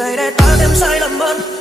người để ta thêm sai lầm hơn.